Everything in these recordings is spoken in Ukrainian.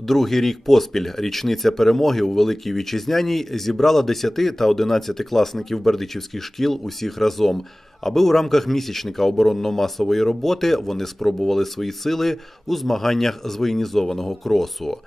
Другий рік поспіль річниця перемоги у Великій Вітчизняній зібрала 10 та 11 класників бердичівських шкіл усіх разом. Аби у рамках місячника оборонно-масової роботи вони спробували свої сили у змаганнях з воєнізованого кросу.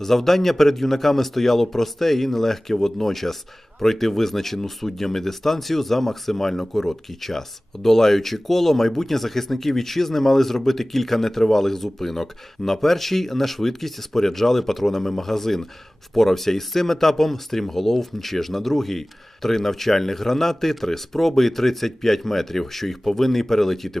Завдання перед юнаками стояло просте і нелегке водночас пройти визначену суддями дистанцію за максимально короткий час. Долаючи коло, майбутні захисники вітчизни мали зробити кілька нетривалих зупинок. На першій на швидкість споряджали патронами магазин. Впорався із цим етапом стрімголов Мчеж на другий. Три навчальних гранати, три спроби і 35 метрів, що їх повинний перелетіти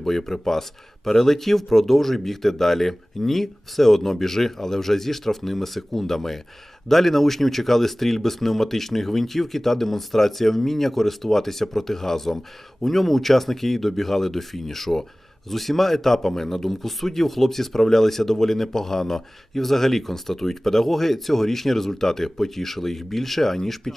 боєприпас. Перелетів, продовжуй бігти далі. Ні, все одно біжи, але вже зі штрафними секундами. Далі на учнів чекали стрільби з пневматичної гвинтівки та демонстрація вміння користуватися протигазом. У ньому учасники і добігали до фінішу. З усіма етапами, на думку суддів, хлопці справлялися доволі непогано. І взагалі, констатують педагоги, цьогорічні результати потішили їх більше, аніж під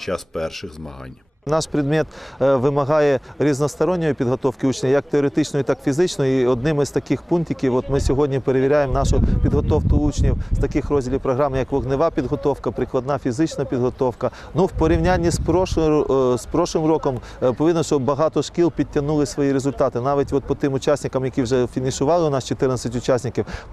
час перших змагань. Наш предмет е, вимагає різносторонньої підготовки учня, як теоретичної, так і фізичної. І одним із таких пунктів, от ми сьогодні перевіряємо нашу підготовку учнів з таких розділів програми, як вогнева підготовка, прикладна фізична підготовка. Ну, в порівнянні з прошлим, з прошлим роком е, повинно, що багато шкіл підтягнули свої результати. Навіть от по тим учасникам, які вже фінішували, у нас 14 учасників, в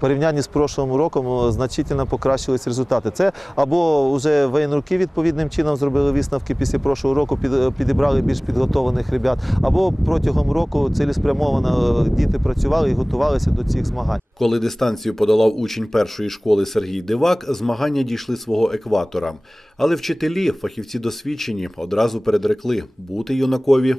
порівнянні з прошлим роком е, значительно покращились результати. Це або вже воєнруки відповідним чином зробили висновки після прошлого року, під, підібрали більш підготованих ребят, або протягом року цілеспрямовано е, діти працювали і готувалися до цих змагань. Коли дистанцію подолав учень першої школи Сергій Дивак, змагання дійшли свого екватора. Але вчителі, фахівці досвідчені, одразу передрекли бути юнакові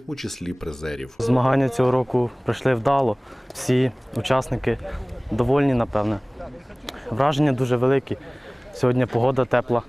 у числі призерів. Змагання цього року пройшли вдало. Всі учасники довольні, напевне. Враження дуже великі. Сьогодні погода тепла.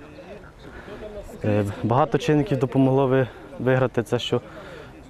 Е, Багато чинників допомогло виграти це, що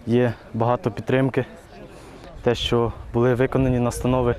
є багато підтримки, те, що були виконані настанови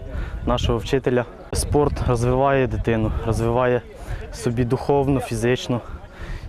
нашого вчителя. Спорт розвиває дитину, розвиває собі духовно, фізично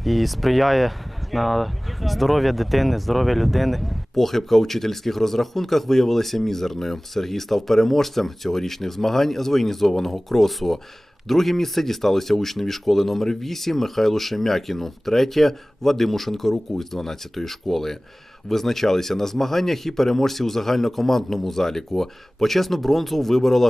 і сприяє на здоров'я дитини, здоров'я людини. Похибка у вчительських розрахунках виявилася мізерною. Сергій став переможцем цьогорічних змагань з воєнізованого кросу. Друге місце дісталося учневі школи номер 8 Михайлу Шемякіну, третє Вадиму Шенкоруку з 12-ї школи. Визначалися на змаганнях і переможці у загальнокомандному заліку. Почесну бронзу виборола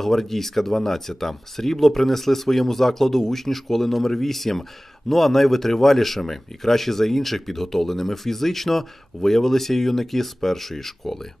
гвардійська 12-та. Срібло принесли своєму закладу учні школи номер 8 Ну а найвитривалішими і краще за інших підготовленими фізично виявилися юнаки з першої школи.